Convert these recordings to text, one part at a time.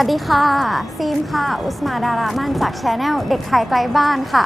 วัสดีค่ะ ซีมค่ะ อุสมาดารามันจากชาแนลเด็กไทยไกลบ้านค่ะ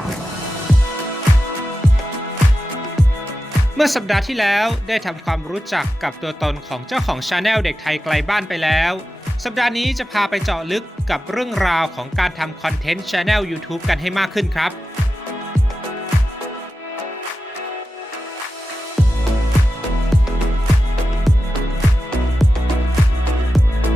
เมื่อสัปดาห์ที่แล้วได้ทำความรู้จักกับตัวตนของเจ้าของชาแนลเด็กไทยไกลบ้านไปแล้ว สัปดาห์นี้จะพาไปเจาะลึกกับเรื่องราวของการทำคอนเทนต์ชาแนล YouTube กันให้มากขึ้นครับ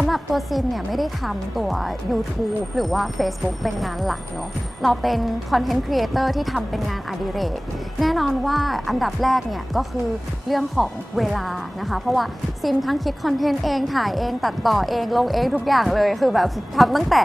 สำหรับตัวซิมเนี่ยไม่ได้ทำตัว YouTube หรือว่า Facebook เป็นงานหลักเนาะเราเป็นคอนเทนต์ครีเอเตอร์ที่ทำเป็นงานอดิเรก แน่นอนว่าอันดับแรกเนี่ยก็คือเรื่องของเวลานะคะ เพราะว่าซิมทั้งคิดคอนเทนต์เองถ่ายเองตัดต่อเองลงเองทุกอย่างเลย คือแบบทำตั้งแต่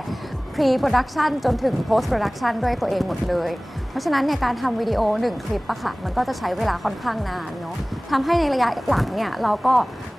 pre-production จนถึง post-production ด้วยตัวเองหมดเลย เพราะฉะนั้นเนี่ยการทำวิดีโอ 1 คลิปอะค่ะ มันก็จะใช้เวลาค่อนข้างนานเนาะทำให้ในระยะหลังเนี่ยเราก็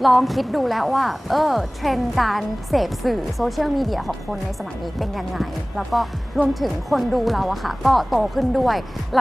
ลองคิดดูแล้วว่า เออเทรนด์การเสพสื่อโซเชียลมีเดียของคนในสมัยนี้เป็นยังไง แล้วก็รวมถึงคนดูเราอะค่ะ ก็โตขึ้นด้วย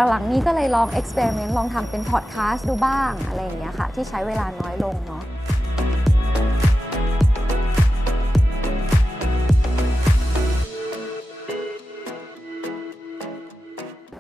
หลังๆนี้ก็เลยลองเอ็กซ์เพร์เมนต์ลองทำเป็นพอดแคสต์ดูบ้างอะไรอย่างเงี้ยค่ะ ที่ใช้เวลาน้อยลงเนาะ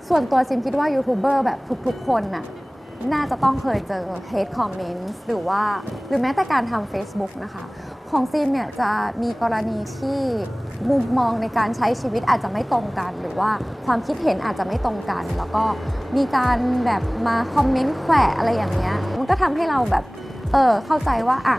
ส่วนตัวซิมคิดว่ายูทูบเบอร์แบบทุกๆ คนน่ะ น่าจะต้องเคยเจอ hate comments หรือว่าหรือแม้แต่การทำ Facebook นะคะ ของซิมเนี่ยจะมีกรณีที่มุมมองในการใช้ชีวิตอาจจะไม่ตรงกัน หรือว่าความคิดเห็นอาจจะไม่ตรงกัน แล้วก็มีการแบบมาคอมเมนต์แขวะอะไรอย่างเงี้ยมันก็ทำให้เราแบบเออเข้าใจว่าอะ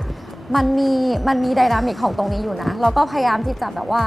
มันมีมันมีไดนามิกของตรงนี้อยู่นะ เราก็พยายามที่จะแบบว่า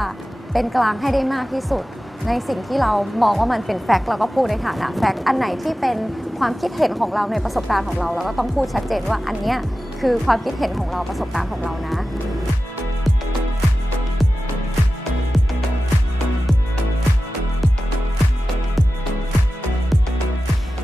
เป็นกลางให้ได้มากที่สุด ในสิ่งที่เรามองว่ามันเป็นแฟกต์เราก็พูดในฐานะแฟกต์อันไหนที่เป็นความคิดเห็นของเราในประสบการณ์ของเรา เราก็ต้องพูดชัดเจนว่าอันเนี้ยคือความคิดเห็นของเราประสบการณ์ของเรานะ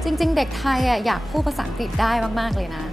จริงๆ เด็กไทยอะอยากพูดภาษาอังกฤษได้มาก ๆ เลยนะ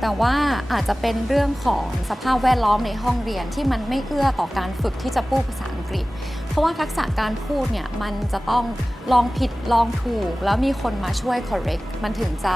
แต่ว่าอาจจะเป็นเรื่องของสภาพแวดล้อมในห้องเรียนที่มันไม่เอื้อต่อการฝึกที่จะพูดภาษาอังกฤษ เพราะว่าทักษะการพูดเนี่ยมันจะต้องลองผิดลองถูก แล้วมีคนมาช่วย correct มันถึงจะ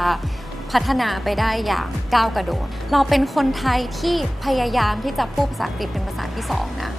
พัฒนาไปได้อย่างก้าวกระโดด เราเป็นคนไทยที่พยายามที่จะพูดภาษาอังกฤษเป็นภาษาที่สองนะ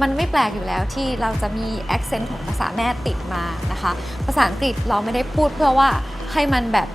มันไม่แปลกอยู่แล้วที่เราจะมี accent ของภาษาแม่ติดมานะคะ ภาษาอังกฤษเราไม่ได้พูดเพื่อว่าให้มันแบบ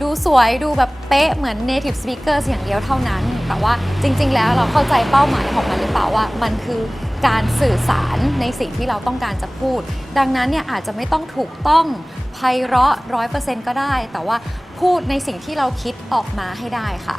ดูสวยดูแบบเป๊ะเหมือน native speaker อย่างเดียวเท่านั้น แต่ว่าจริง ๆ แล้วเราเข้าใจเป้าหมายของมันหรือเปล่าว่า มันคือการสื่อสารในสิ่งที่เราต้องการจะพูด ดังนั้นเนี่ยอาจจะไม่ต้องถูกต้องไพเราะร้อยเปอร์เซ็นต์ก็ได้ แต่ว่าพูดในสิ่งที่เราคิดออกมาให้ได้ค่ะ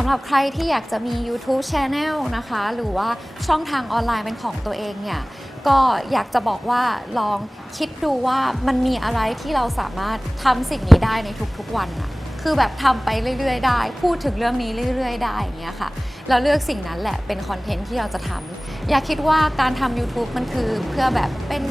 สำหรับใครที่อยากจะมี YouTube Channel นะคะ หรือว่าช่องทางออนไลน์เป็นของตัวเองเนี่ยก็อยากจะบอกว่าลองคิดดูว่ามันมีอะไรที่เราสามารถทำสิ่งนี้ได้ในทุกๆวันอะคือแบบทำไปเรื่อย ๆ ได้ พูดถึงเรื่องนี้เรื่อย ๆ ได้อย่างเงี้ยค่ะ เราเลือกสิ่งนั้นแหละเป็นคอนเทนต์ที่เราจะทำอย่าคิดว่าการทำ YouTube มันคือเพื่อแบบเป็น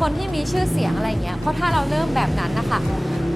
คนที่มีชื่อเสียงอะไรเงี้ย เพราะถ้าเราเริ่มแบบนั้นนะคะ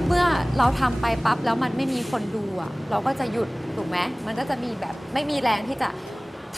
เมื่อเราทำไปปั๊บแล้วมันไม่มีคนดูอะเราก็จะหยุดถูกไหมมันก็จะมีแบบไม่มีแรงที่จะ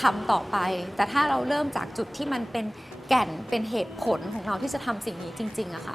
ทำต่อไป แต่ถ้าเราเริ่มจากจุดที่มันเป็นแก่นเป็นเหตุผลของเราที่จะทำสิ่งนี้จริงๆอะค่ะ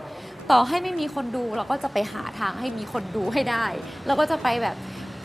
ต่อให้ไม่มีคนดูเราก็จะไปหาทางให้มีคนดูให้ได้เราก็จะไปแบบ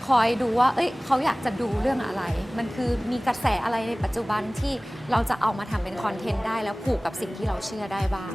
คอยดูว่า เอ้ย เขาอยากจะดูเรื่องอะไร มันคือมีกระแสอะไรในปัจจุบันที่เราจะเอามาทำเป็นคอนเทนต์ได้แล้วผูกกับสิ่งที่เราเชื่อได้บ้าง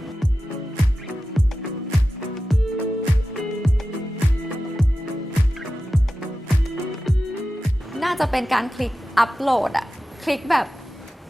จะเป็นการคลิกอัปโหลดอะคลิกแบบ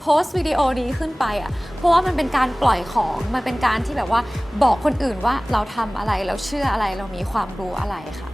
โพสต์วิดีโอนี้ขึ้นไปอะเพราะว่ามันเป็นการปล่อยของ มันเป็นการที่แบบว่าบอกคนอื่นว่าเราทำอะไร เราเชื่ออะไร เรามีความรู้อะไรค่ะ